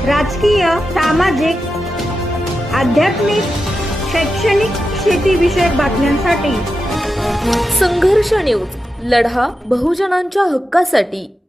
राजकीय सामाजिक आध्यात्मिक शैक्षणिक शेतीविषयक बातम्यांसाठी. संघर्ष न्यूज लढा बहुजनांच्या हक्कासाठी.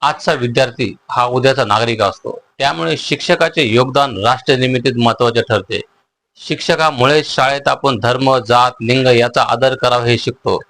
आजचा विद्यार्थी हा उद्याचा नागरिक असतो. त्यामुळे शिक्षकाचे योगदान राष्ट्र निर्मितीत महत्त्वाचे ठरते. शिक्षकामुळे शाळेत आपण धर्म जात लिंग याचा आदर करावा हे शिकतो.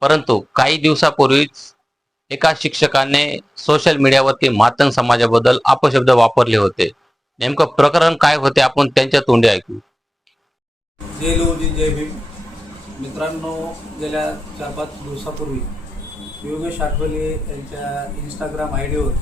परंतु काही दिवसापूर्वीच एका शिक्षकाने सोशल मीडियावरती मातंग समाजाबद्दल अपशब्द वापरले होते. नेमकं प्रकरण काय होते आपण त्यांच्या तोंडी ऐकू. जय लोजी जय भीम. मित्रांनो गेल्या चार पाच दिवसापूर्वी योगेश आठवले यांच्या इंस्टाग्राम आय डीवर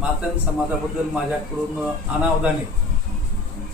मातन समाजाबद्दल माझ्याकडून अनावधाने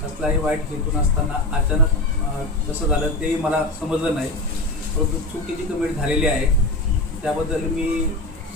कसलाही वाईट घेतून असताना अचानक कसं झालं तेही मला समजलं नाही परंतु चुकीची कमेंट झालेली आहे. त्याबद्दल मी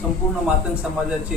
संपूर्ण मातंग समाजाचे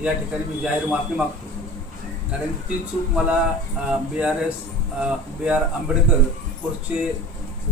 या ठिकाणी मी जाहीर माफी मागतो. कारण ती चूक मला B R S B R Ambedkar कोर्सचे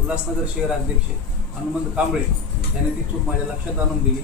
उल्हासनगर शहर अध्यक्ष हनुमंत कांबळे यांनी ती चूक माझ्या लक्षात आणून दिली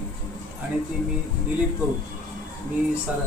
आणि ती मी डिलीट करून मी सर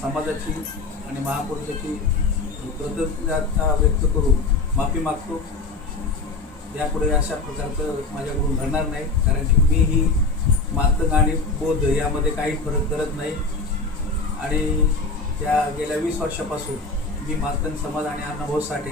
समाजाची आणि महापुरुषाची कृतज्ञता व्यक्त करून माफी मागतो. यापुढे अशा प्रकारचं माझ्याकडून घडणार नाही कारण की मी ही मातंग आणि बौद्ध यामध्ये काही फरक करत नाही. आणि त्या गेल्या वीस वर्षापासून मी मातंग समाज आणि अण्णाभाऊ साठे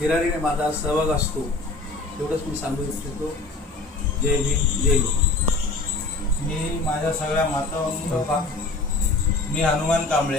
हिरारीने माझा सहभाग असतो. एवढंच मी सांगू इच्छितो. जय भीम जय मी माझ्या सगळ्या माता मी Hanuman Kamble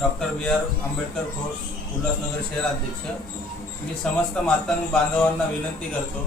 doctor B R Ambedkar force Ulhasnagar शहर अध्यक्ष. मी समस्त मातंग बांधवांना विनंती करतो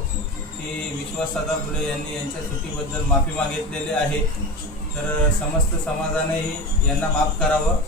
की विश्वास सदा फुले यांनी यांच्या सुट्टीबद्दल माफी मागितलेली आहे. तर समस्त समाजानेही यांना माफ करावं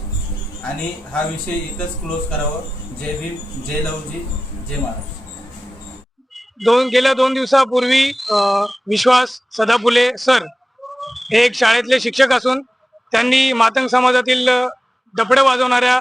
आणि हा विषय इथंच क्लोज करावं. जय भीम जय लवजी जय महाराष्ट्र. दोन गेल्या दोन दिवसापूर्वी विश्वास सदाफुले सर हे एक शाळेतले शिक्षक असून त्यांनी मातंग समाजातील अ, वाजवणाऱ्या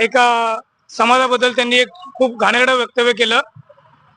एका समाजाबद्दल त्यांनी एक खूप घाणेरडं वक्तव्य केलं.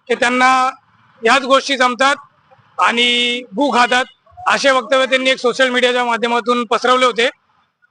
की त्यांना ह्याच गोष्टी जमतात आणि भू खातात. असे वक्तव्य त्यांनी एक सोशल मीडियाच्या माध्यमातून पसरवले होते.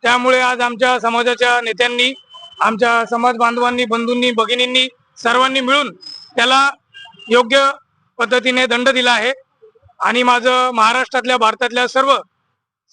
त्यामुळे आज आमच्या समाजाच्या नेत्यांनी आमच्या समाज बांधवांनी बंधूंनी भगिनींनी सर्वांनी मिळून त्याला योग्य पद्धतीने दंड दिला आहे. आणि माझं महाराष्ट्रातल्या भारतातल्या सर्व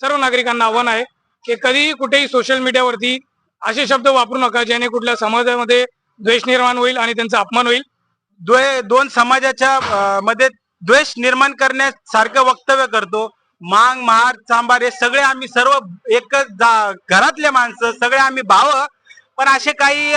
सर्व नागरिकांना आव्हान आहे की कधीही कुठेही सोशल मीडियावरती असे शब्द वापरू नका ज्याने कुठल्या समाजामध्ये द्वेष निर्माण होईल आणि त्यांचा अपमान होईल. द्वे दोन समाजाच्या मध्ये द्वेष निर्माण करण्यासारखं वक्तव्य करतो. मांग महार चांबार हे सगळे आम्ही सर्व एकच जा- घरातले माणसं सगळे आम्ही भाव. पण असे काही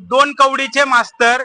दोन कवडीचे मास्तर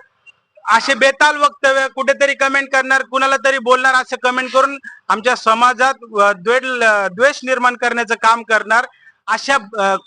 असे बेताल वक्तव्य कुठेतरी कमेंट करणार कुणाला तरी बोलणार असं कमेंट करून आमच्या समाजात द्वेष निर्माण करण्याचं काम करणार. अशा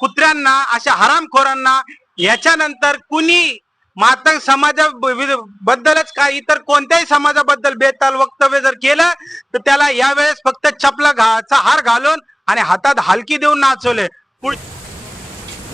कुत्र्यांना अशा हरामखोरांना याच्यानंतर कुणी मातंग समाजाबद्दलच काय इतर कोणत्याही समाजाबद्दल बेताल वक्तव्य जर केलं तर त्याला यावेळेस फक्त चपला घाचा हार घालून आणि हातात हलकी देऊन नाचवले.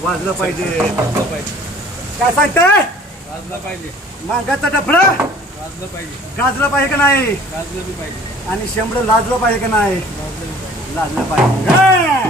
वाजलं पाहिजे. काय सांगताय? वाजलं पाहिजे. मागाचा गाजलं पाहिजे. का नाही? वाजलं बी पाहिजे. आणि शेंबड लाजलं पाहिजे का नाही? लाजलं पाहिजे.